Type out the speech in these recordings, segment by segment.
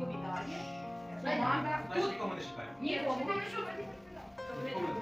Відповідає. Команда. Значить, Тут нікому не шукаємо. нікому.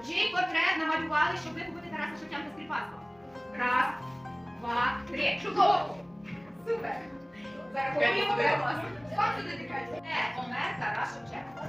Чий портрет намалювали, щоб викупити Тараса Шевченка з кріпацтва? Раз, два, три. Чудово! Супер! Зараховуємо вас. Де помер Тарас Шевченко?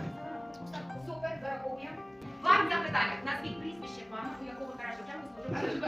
Супер, зараховуємо. Вам запитання. Назвіть прізвище пана, у якого Тарас Шевченко служив.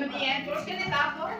Ну, Ні, трошки не так. то.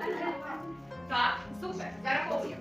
Так, супер, зараховуємо.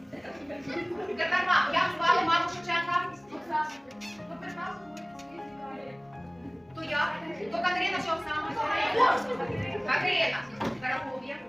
Тепер. Як звали маму Шевченка? То я? То Катерина чи Оксана? Катерина. Зараховуємо.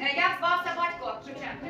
Е, Як звався батько Шевченка?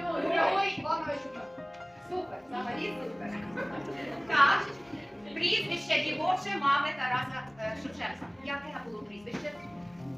Супер, взагалі супер. Так. Прізвище дівоче мами Тараса е, Шевченка. Яке було прізвище?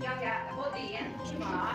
Яке? Один, два,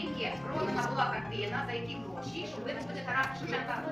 скільки продана була картина, за які гроші, щоб випустити Тараса Шевченка?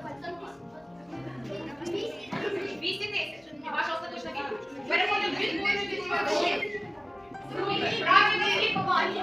200 тисяч. Ваша остаточна відповідь. Переходимо до відповіді. Правильно, команді.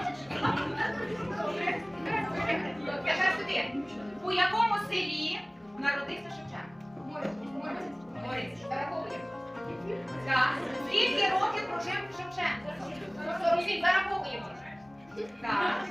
Тепер сюди. У якому селі народився Шевченко? Морець. Зараховуємо. Скільки років прожив Шевченко? Зараховуємо. Так.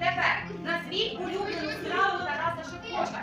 Тепер назвіть улюблену страву Тараса Шевченка.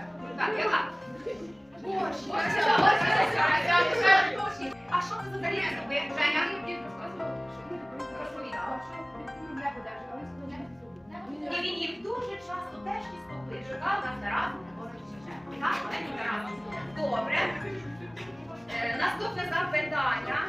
Яка? Борщ. А що ти взагалі зробив, Женя? І він їх дуже часто теж істопив. Шукав на. Так, Олені Тараса. Добре. Е, Наступне запитання.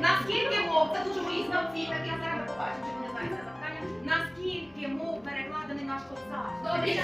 Наскільки мов, це дуже мої знавці, так я зараз побачу, знають це запитання. Наскільки мов перекладений наш ковсар? Ну Більше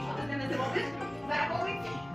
що ти з ними зробиш? Ну, що Ти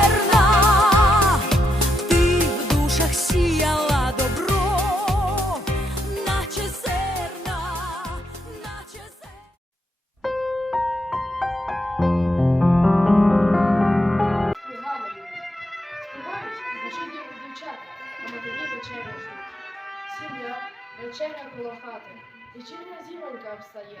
зіронька встає,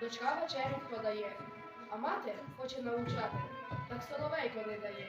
дочка вечерю подає, а мати хоче навчати, так соловейко не дає.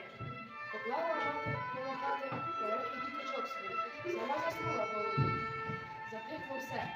Поклала мати коло хати великий діточок свій, сама заснула полу. Затихло все,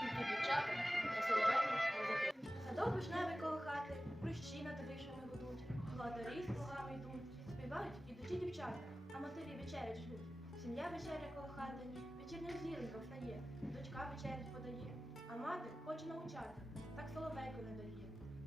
тільки дівчата та соловейко не затихло. Садок вишневий коло хати, прищі над вишами гудуть, Владарі з плугами йдуть, співають ідучі дівчата, а матері вечерять ждуть. Сім'я вечеря коло хати, вечірня зіронька встає, дочка вечерять подає, а мати хоче навчати, так соловейку не дає.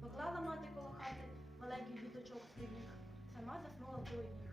Поклала мати коло хати маленький діточок своїх, сама заснула коло їх.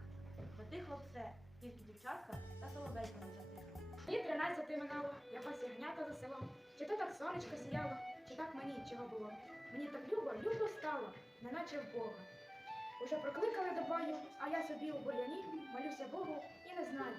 Затихло все, тільки дівчатка та соловейка не затихла. Мені тринадцяти минало, якось ягнята за селом. Чи то так сонечко сіяло, чи так мені чого було. Мені так любо, любо стало, неначе в Бога. Уже прокликали до бою, а я собі у бур'яні молюся Богу і не знаю,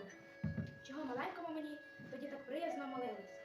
чого маленькому мені тоді так приязно молились,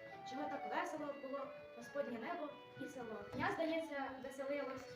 Господнє небо і село. Я, здається, веселилось,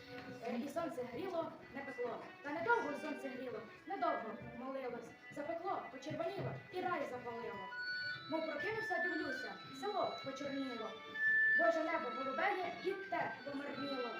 е, і сонце гріло, не пекло. Та недовго сонце гріло, недовго молилось. Запекло, почервоніло і рай запалило. Мов прокинувся, дивлюся, село почорніло. Боже небо голубеє і те помарніло.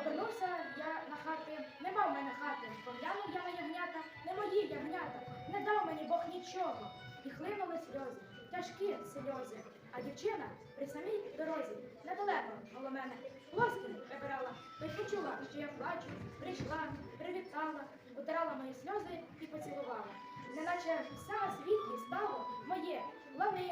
Обернувся я на хати, нема в мене хати. Поглянув я на ягнята, не мої ягнята, не дав мені Бог нічого. І хлинули сльози, тяжкі сльози. А дівчина при самій дорозі, недалеко коло мене, плоским вибирала. То й почула, що я плачу, прийшла, привітала, утирала мої сльози і поцілувала. Неначе все на світі стало моє лани,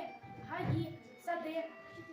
гаї, сади.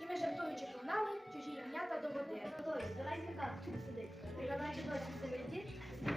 І ми жартуючи погнали чужі ягнята до води. Ой, старенька карточка сидить. Вона наче досі дід,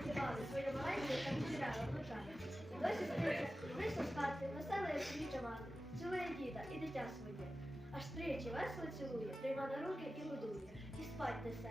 співали своє маленьке та потеряла плечами. І досі сидить, вийшла з хати, весела як свіча мати, цілує діда і дитя своє. Аж тричі весело цілує, прийма на руки і годує, і спать несе.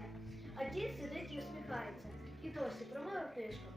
А дід сидить і усміхається, і досі промовив тишко.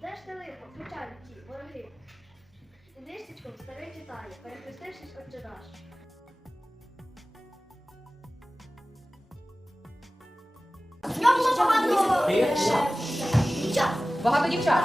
Де ж ти лихо, печалі ті, вороги? І нижчичком старий читає, перехрестившись отче наш. Багато дівчат.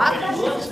Так.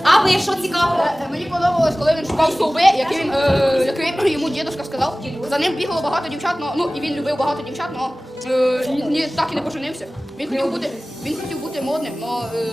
А ви що цікаво? Мені подобалось, коли він шукав стовби, які він, е, які йому дідуська сказав. За ним бігало багато дівчат, но, ну і він любив багато дівчат, але е, ні, так і не поженився. Він хотів бути, він хотів бути модним, але е,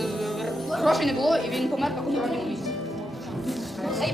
грошей не було і він помер в такому ранньому віці.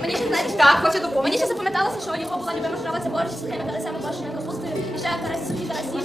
Мені ще знаєте, Так, хочу допомогти. Мені ще запам'яталося, що у нього була любима страва це борщ з сухими карасями, квашеною капустою і ще карасі сухі карасі в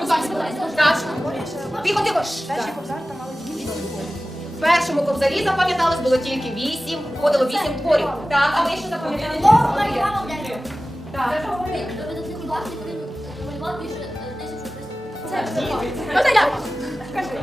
Ну, так, Так. Тихо, тихо. В першому кобзарі запам'яталось було тільки вісім, входило вісім творів. Так, а ви що запам'ятали? Так. Можна я?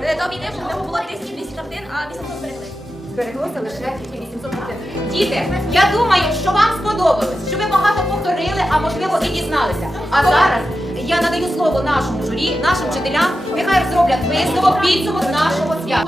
Е, До війни було 1200 картин, а 800 зберегли. Збереглося лише тільки 800 картин. Діти, я думаю, що вам сподобалось, що ви багато повторили, а можливо і дізналися. А зараз я надаю слово нашому журі, нашим вчителям. Нехай зроблять висновок, підсумок нашого свята.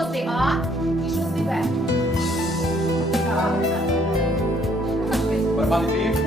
Шостий А